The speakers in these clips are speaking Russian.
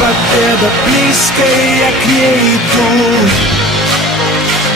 Победа близкая, я к ней иду.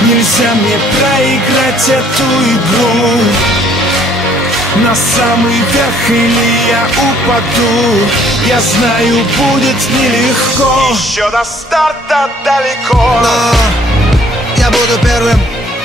Нельзя мне проиграть эту игру. На самый верх или я упаду? Я знаю, будет нелегко. Еще до старта далеко. Но я буду первым.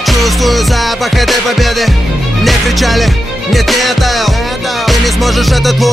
Чувствую запах этой победы. Мне кричали, нет, нет, Эл. Ты не сможешь, это твой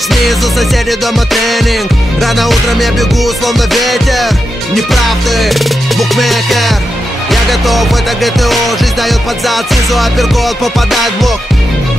Снизу соседи дома тренинг. Рано утром я бегу, словно ветер. Не прав ты, букмекер. Я готов, это ГТО Жизнь дает под зад, снизу апперкот Попадает в блок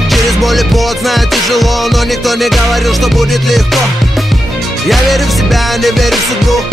Через боль и пот, знаю, тяжело Но никто не говорил, что будет легко. Я верю в себя, не верю в судьбу.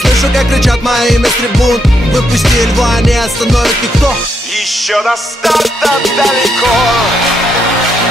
Слышу, как кричат мое имя с трибун. Выпусти льва, не остановит никто. Еще до старта далеко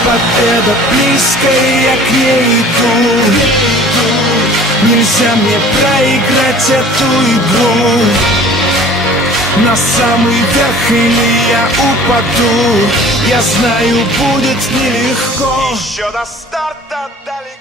Победа близкая, я к ней иду. Нельзя мне проиграть эту игру. На самый верх или я упаду? Я знаю, будет нелегко. Еще до старта далеко